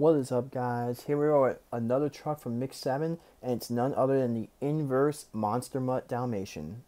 What is up, guys? Here we are with another truck from Mix 7, and it's none other than the Inverse Monster Mutt Dalmatian.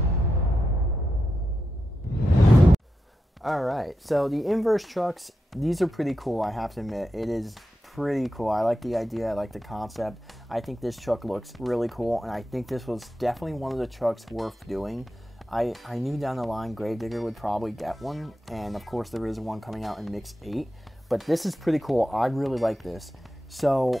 Alright, so the Inverse trucks, these are pretty cool, I have to admit. It is pretty cool. I like the idea, I like the concept. I think this truck looks really cool, and I think this was definitely one of the trucks worth doing. I, I knew down the line Gravedigger would probably get one, and of course there is one coming out in Mix 8, but this is pretty cool. I really like this. So,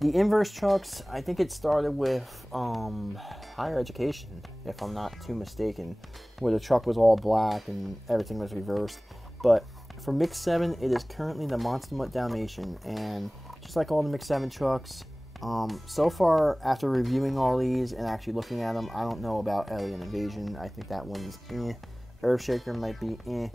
the inverse trucks, I think it started with um, higher education, if I'm not too mistaken, where the truck was all black and everything was reversed. But for Mix 7, it is currently the Monster Mutt Dalmatian, and just like all the Mix 7 trucks, um, so far, after reviewing all these and actually looking at them, I don't know about Alien Invasion. I think that one's eh. Earthshaker might be eh.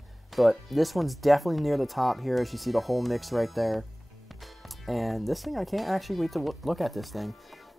But this one's definitely near the top here, as you see the whole mix right there. And this thing, I can't actually wait to look at this thing.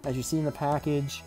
As you see in the package,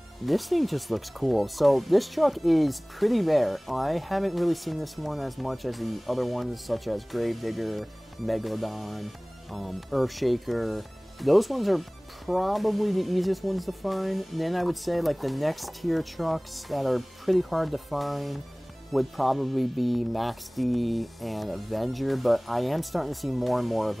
this thing just looks cool. So this truck is pretty rare. I haven't really seen this one as much as the other ones, such as Gravedigger, Megalodon, um, Earthshaker. Those ones are probably the easiest ones to find. And then I would say like the next tier trucks that are pretty hard to find would probably be Max D and Avenger, but I am starting to see more and more of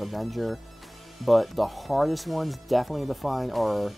Avenger. But the hardest ones definitely to find are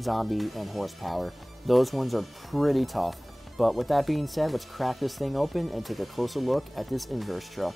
Zombie and Horsepower. Those ones are pretty tough. But with that being said, let's crack this thing open and take a closer look at this inverse truck.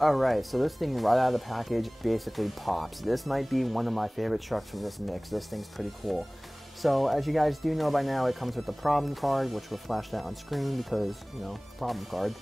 Alright, so this thing right out of the package basically pops. This might be one of my favorite trucks from this mix. This thing's pretty cool. So as you guys do know by now, it comes with the problem card, which will flash that on screen because, you know, problem card.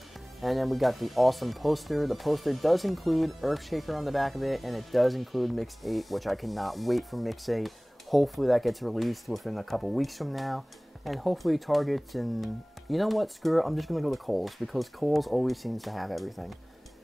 And then we got the awesome poster. The poster does include Earthshaker on the back of it, and it does include Mix 8, which I cannot wait for Mix 8. Hopefully that gets released within a couple weeks from now. And hopefully Targets and, you know what, screw it, I'm just going to go to Kohl's, because Kohl's always seems to have everything.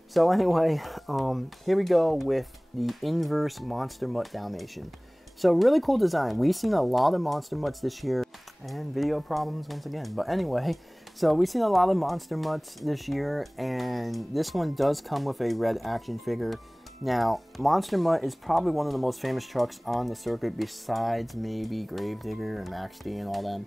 So anyway, um, here we go with the inverse Monster Mutt Dalmatian. So really cool design. We've seen a lot of Monster Mutts this year and video problems once again. But anyway, so we've seen a lot of Monster Mutts this year and this one does come with a red action figure. Now, Monster Mutt is probably one of the most famous trucks on the circuit besides maybe Gravedigger and Max D and all them.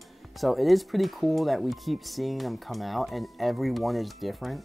So it is pretty cool that we keep seeing them come out and every one is different.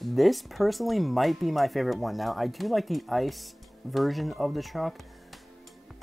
This personally might be my favorite one. Now, I do like the ice version of the truck,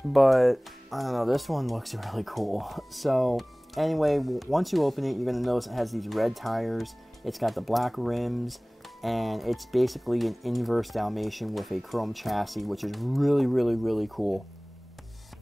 but I don't know, this one looks really cool. So, anyway, once you open it, you're going to notice it has these red tires, it's got the black rims, and it's basically an inverse Dalmatian with a chrome chassis, which is really, really, really cool.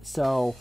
So,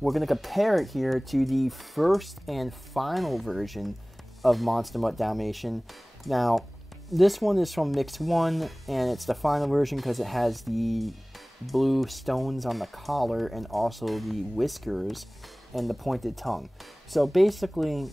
we're going to compare it here to the first and final version of Monster Mutt Dalmatian. Now, this one is from Mix 1, and it's the final version because it has the blue stones on the collar and also the whiskers and the pointed tongue. So basically,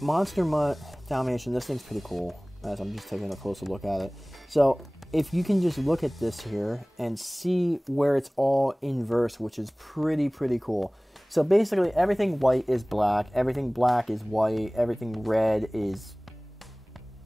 Monster Mutt Dalmatian, this thing's pretty cool, as I'm just taking a closer look at it. So if you can just look at this here and see where it's all inverse, which is pretty, pretty cool. So basically, everything white is black, everything black is white, everything red is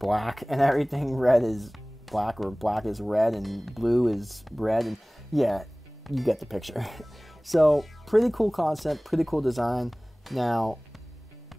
black and everything red is black or black is red and blue is red and yeah you get the picture so pretty cool concept pretty cool design now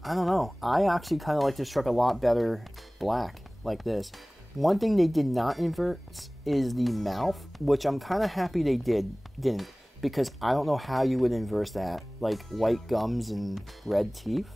i don't know i actually kind of like this truck a lot better black like this one thing they did not invert is the mouth which i'm kind of happy they did didn't because i don't know how you would inverse that like white gums and red teeth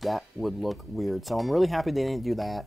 that would look weird so i'm really happy they didn't do that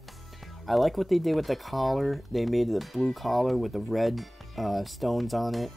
I like what they did with the collar. They made the blue collar with the red uh, stones on it.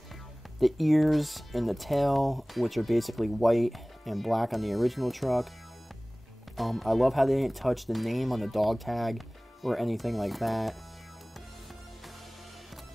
The ears and the tail, which are basically white and black on the original truck. Um, I love how they didn't touch the name on the dog tag or anything like that.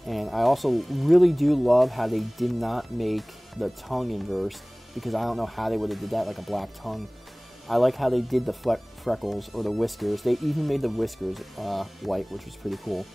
And I also really do love how they did not make the tongue inverse because I don't know how they would have did that like a black tongue. I like how they did the freckles or the whiskers. They even made the whiskers uh, white, which was pretty cool.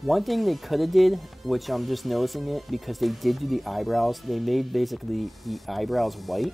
One thing they could have did, which I'm just noticing it because they did do the eyebrows. They made basically the eyebrows white,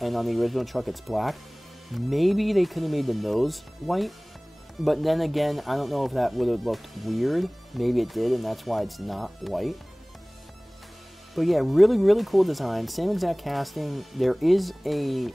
and on the original truck it's black. Maybe they could have made the nose white, but then again, I don't know if that would have looked weird. Maybe it did, and that's why it's not white. But yeah, really, really cool design. Same exact casting. There is a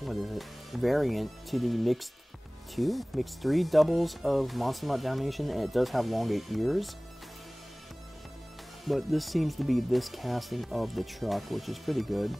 what is it? variant to the mixed two, mixed three doubles of Monster Mutt Dalmatian, and it does have longer ears. But this seems to be this casting of the truck, which is pretty good.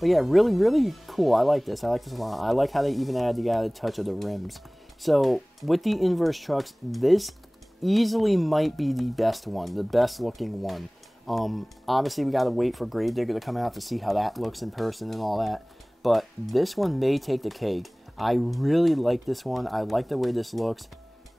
But yeah, really, really cool. I like this. I like this a lot. I like how they even add the added touch of the rims. So with the inverse trucks, this easily might be the best one, the best looking one. Um, obviously, we got to wait for Gravedigger to come out to see how that looks in person and all that. But this one may take the cake. I really like this one. I like the way this looks.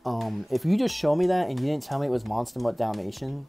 Um, if you just show me that and you didn't tell me it was Monster Mutt Dalmatian,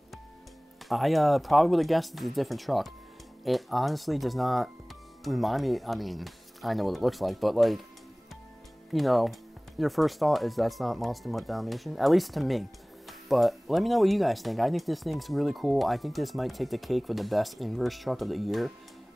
I uh, probably would have guessed it's a different truck. It honestly does not remind me. I mean, I know what it looks like, but like, you know, your first thought is that's not Monster Mutt Dalmatian, at least to me. But let me know what you guys think. I think this thing's really cool. I think this might take the cake for the best inverse truck of the year.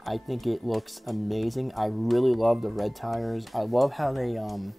I think it looks amazing. I really love the red tires. I love how they, um,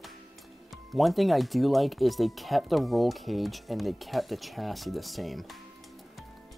one thing I do like is they kept the roll cage and they kept the chassis the same.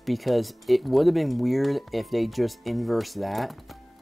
Because it would have been weird if they just inverse that,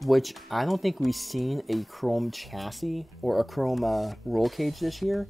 which I don't think we've seen a chrome chassis or a chrome uh, roll cage this year.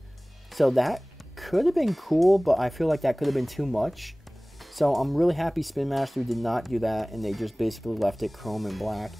So that could have been cool, but I feel like that could have been too much. So I'm really happy Spin Master did not do that and they just basically left it chrome and black.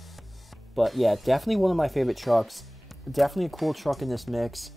But yeah, definitely one of my favorite trucks. Definitely a cool truck in this mix.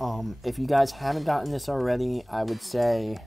Um, if you guys haven't gotten this already, I would say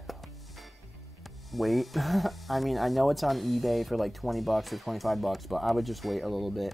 wait. I mean, I know it's on eBay for like 20 bucks or 25 bucks, but I would just wait a little bit.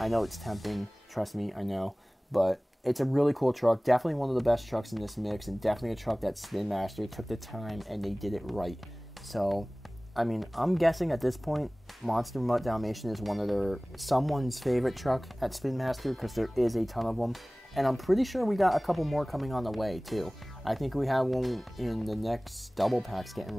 I know it's tempting, trust me, I know, but it's a really cool truck. Definitely one of the best trucks in this mix, and definitely a truck that Spin Master took the time and they did it right. So, I mean, I'm guessing at this point, Monster Mutt Dalmatian is one of their someone's favorite truck at Spin Master because there is a ton of them, and I'm pretty sure we got a couple more coming on the way too. I think we have one in the next double packs getting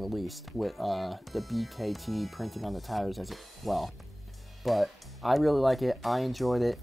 released with uh, the BKT printing on the tires as well. But I really like it. I enjoyed it.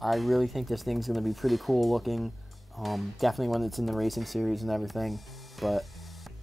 I really think this thing's going to be pretty cool looking. Um, definitely when it's in the racing series and everything. But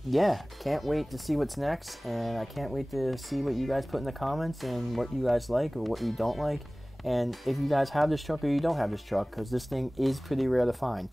yeah, can't wait to see what's next, and I can't wait to see what you guys put in the comments and what you guys like or what you don't like, and if you guys have this truck or you don't have this truck, because this thing is pretty rare to find.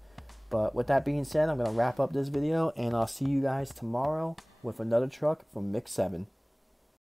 But with that being said, I'm going to wrap up this video, and I'll see you guys tomorrow with another truck from Mix 7.